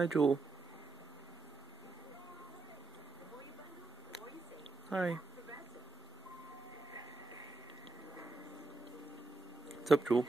Hi, Jewel. Hi. What's up, Jewel?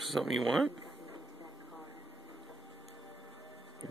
Something you want?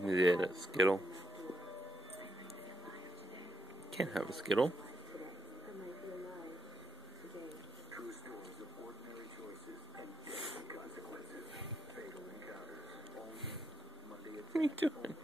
Yeah, a Skittle. Can't have a Skittle. What are you doing?